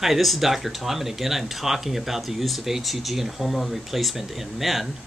Hi, this is Dr. Tom, and again I'm talking about the use of HCG and hormone replacement in men.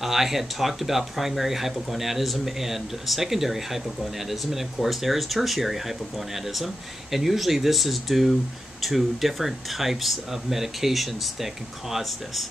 Uh, I had talked about primary hypogonadism and secondary hypogonadism, and of course there is tertiary hypogonadism, and usually this is due to different types of medications that can cause this.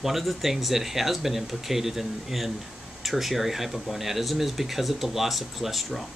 One of the things that has been implicated in, in tertiary hypogonadism is because of the loss of cholesterol.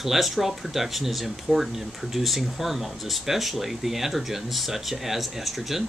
Cholesterol production is important in producing hormones, especially the androgens such as estrogen,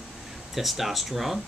testosterone,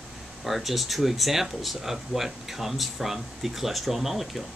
are just two examples of what comes from the cholesterol molecule.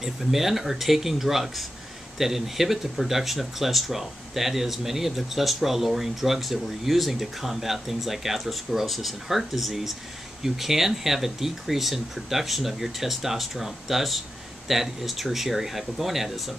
If men are taking drugs that inhibit the production of cholesterol, that is, many of the cholesterol lowering drugs that we're using to combat things like atherosclerosis and heart disease, you can have a decrease in production of your testosterone. Thus, that is tertiary hypogonadism.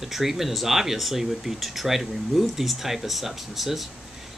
The treatment is obviously would be to try to remove these type of substances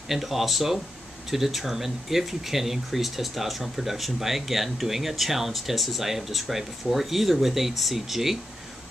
and also to determine if you can increase testosterone production by again doing a challenge test as I have described before, either with HCG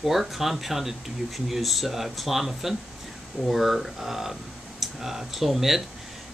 or compounded, you can use uh, clomiphene or um, uh, Clomid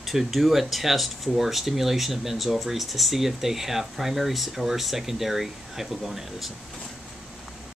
to do a test for stimulation of men's ovaries to see if they have primary or secondary hypogonadism.